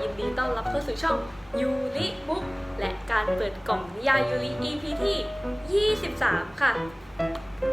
ยินดีต้อนรับเข้าสู่ช่องยูริบุ๊กและการเปิดกล่องนิยายยูริ EP ที่ 23 ค่ะ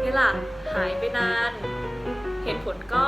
นี่ล่ะ หายไปนาน เห็นผลก็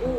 อู้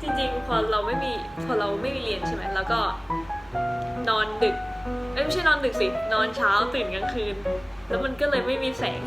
จริงๆ พอเราไม่มี พอเราไม่มีเรียนใช่ไหม แล้วก็นอนดึกไม่ใช่นอนดึกสิ นอนเช้าตื่นกลางคืน แล้วมันก็เลยไม่มีแสง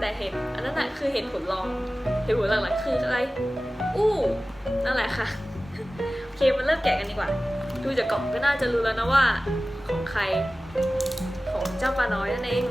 แต่เห็น อันนั้นแหะคือเห็นผลลองเห็นผลหลักๆคืออะไร อู้ นั่นแหละค่ะ โอเคมันเริ่มแกะกันดีกว่า ดูจากกล่องก็น่าจะรู้แล้วนะว่าของใครของเจ้าปลาน้อยนั่นเอง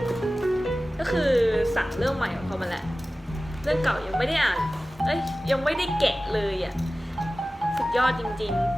ก็คือสั่งเรื่องใหม่ของเขามาแหละเรื่องเก่ายังไม่ได้อ่าน เอ้ยยังไม่ได้แกะเลยอะ สุดยอดจริง ๆ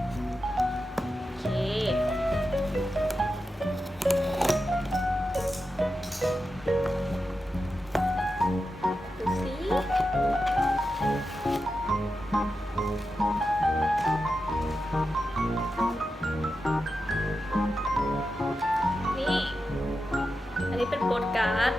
นี้เป็นโปสการ์ด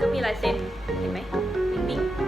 ก็มีลายเซ็นเห็นไหมนิ่งๆ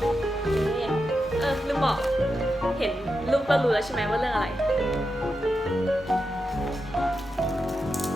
โอเคเออลืมบอกเห็นรูปก็รู้แล้วใช่ไหมว่าเรื่องอะไร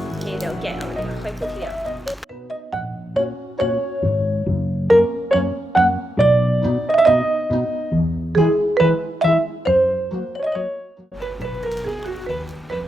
โอเค เดี๋ยวแกะเอาเลยค่อยพูดทีเดียว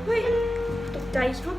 เฮ้ยตกใจคิดว่า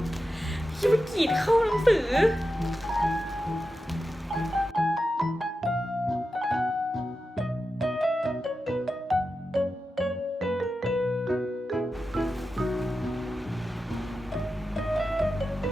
คิดว่ากรีดเข้าหนังสือ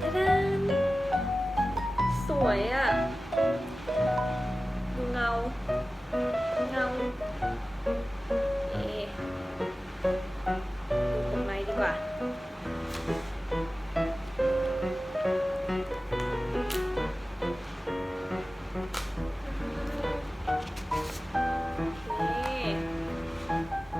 ตะดานสวยอะ ดูเงา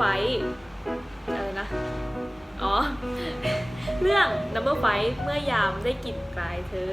Number Five อะไรนะ อ๋อ เรื่อง Number Five เมื่อยามได้กลิ่นกลายเธอ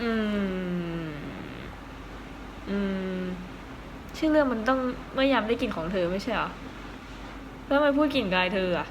อืม อืม ชื่อเรื่องมันต้องเมื่อยามได้กลิ่นของเธอไม่ใช่เหรอ แล้วทำไมพูดกลิ่นกายเธออะ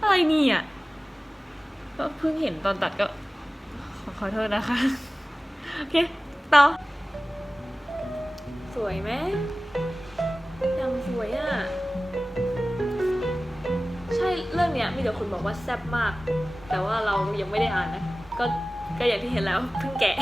อะไรเนี่ยก็เพิ่งเห็นตอนตัดก็ ขอขอโทษนะคะ โอเค ต่อ สวยไหม เรื่องเนี้ยมีแต่คนบอกว่าแซ่บมาก แต่ว่าเรายังไม่ได้อ่านนะ ก็ก็อย่างที่เห็นแล้วเพิ่งแกะ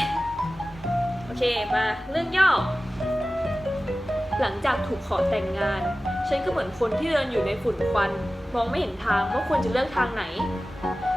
โอเคมาเรื่องย่อ หลังจากถูกขอแต่งงาน ฉันก็เหมือนคนที่เดินอยู่ในฝุ่นควัน มองไม่เห็นทางว่าควรจะเลือกทางไหน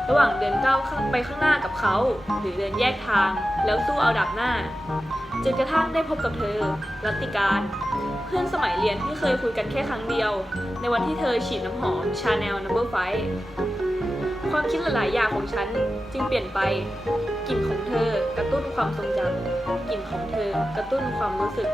ระหว่างเดินก้าวไปข้างหน้ากับเขา หรือเดินแยกทางแล้วสู้เอาดับหน้าจนกระทั่งได้พบกับเธอ รัตติการ เพื่อนสมัยเรียนที่เคยคุยกันแค่ครั้งเดียว ในวันที่เธอฉีดน้ำหอมชาแนลนัมเบอร์ไฟความคิดหลายๆอย่างของฉันจึงเปลี่ยนไปกลิ่นของเธอกระตุ้นความทรงจำกลิ่นของเธอกระตุ้นความรู้สึก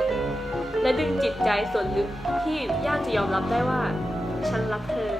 และดึงจิตใจส่วนลึกที่ยากจะยอมรับได้ว่า ฉันรักเธอ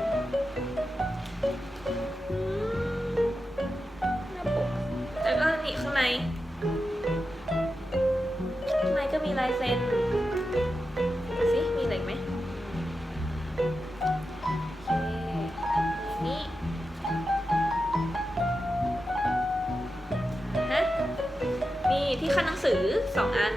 ที่ขั้นหนังสือสองอัน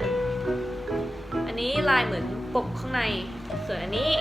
อันนี้ลายเหมือนปกข้างใน ส่วนอันนี้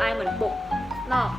ลายเหมือนปกนอก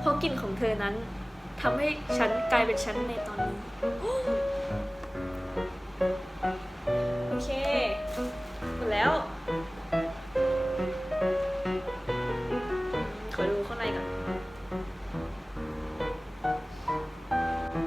เพราะกลิ่นของเธอนั้นทำให้ฉันกลายเป็นฉันในตอนนี้ โอเค หมดแล้ว ขอดูข้างในก่อน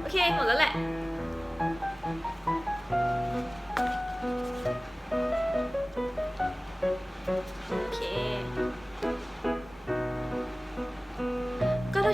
โอเค หมดแล้วแหละ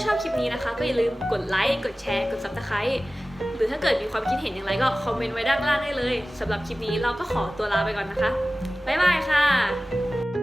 ชอบคลิปนี้นะคะ ก็อย่าลืมกดไลค์ กดแชร์ กด subscribe หรือถ้าเกิดมีความคิดเห็นอย่างไรก็คอมเมนต์ไว้ด้านล่างได้เลยสำหรับคลิปนี้เราก็ขอตัวลาไปก่อนนะคะ บ๊ายบายค่ะ